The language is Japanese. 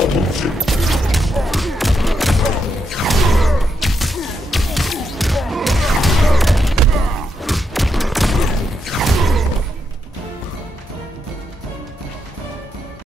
Double kill.